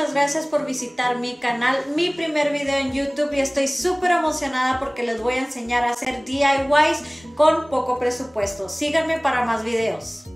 muchísimas gracias por visitar mi canal, mi primer video en YouTube y estoy súper emocionada porque les voy a enseñar a hacer DIYs con poco presupuesto. Síganme para más videos.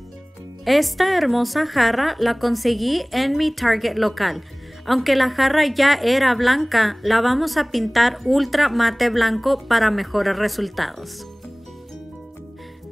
Esta hermosa jarra la conseguí en mi Target local. Aunque la jarra ya era blanca, la vamos a pintar ultra mate blanco para mejores resultados.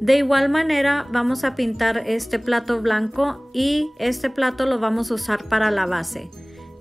De igual manera vamos a pintar este plato blanco y este plato lo vamos a usar para la base.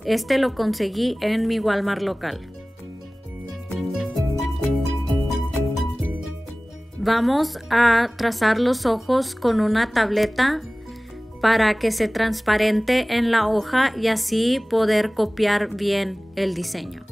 Este lo conseguí en mi Walmart local. Vamos a trazar los ojos con una tableta para que se transparente en la hoja y así poder copiar bien el diseño.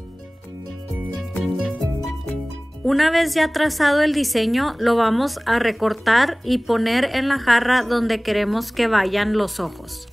Una vez ya trazado el diseño, lo vamos a recortar y poner en la jarra donde queremos que vayan los ojos.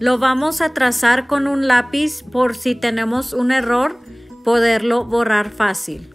Lo vamos a trazar con un lápiz por si tenemos un error, poderlo borrar fácil.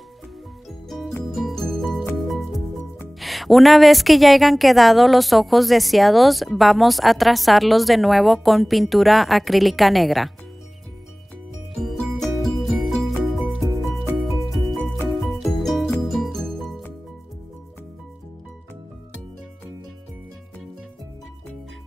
Una vez que ya hayan quedado los ojos deseados, vamos a trazarlos de nuevo con pintura acrílica negra.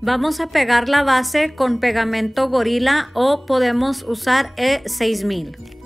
Vamos a pegar la base con pegamento gorila o podemos usar E6000.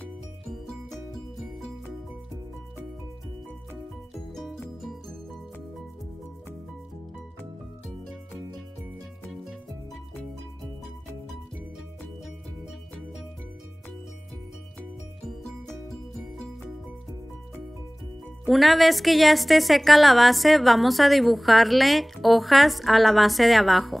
Una vez que ya esté seca la base, vamos a dibujarle hojas a la base de abajo.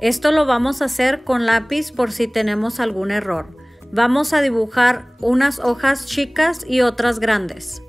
Esto lo vamos a hacer con lápiz por si tenemos algún error. Vamos a dibujar unas hojas chicas y otras grandes.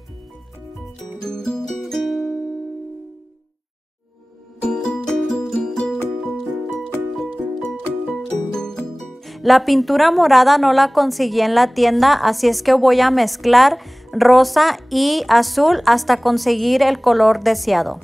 La pintura morada no la conseguí en la tienda, así es que voy a mezclar rosa y azul hasta conseguir el color deseado.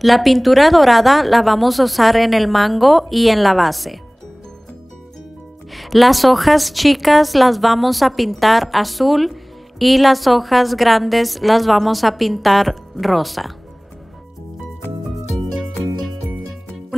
La pintura dorada la vamos a usar en el mango y en la base. Las hojas chicas las vamos a pintar azul y las hojas grandes las vamos a pintar rosa.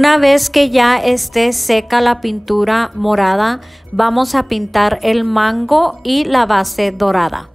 Una vez que ya esté seca la pintura morada, vamos a pintar el mango y la base dorada.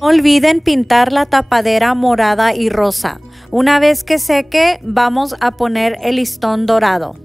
No olviden pintar la tapadera morada y rosa. Una vez que seque, vamos a poner el listón dorado.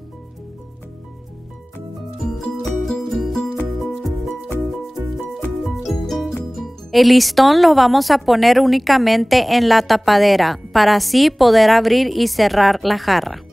El listón lo vamos a poner únicamente en la tapadera para así poder abrir y cerrar la jarra.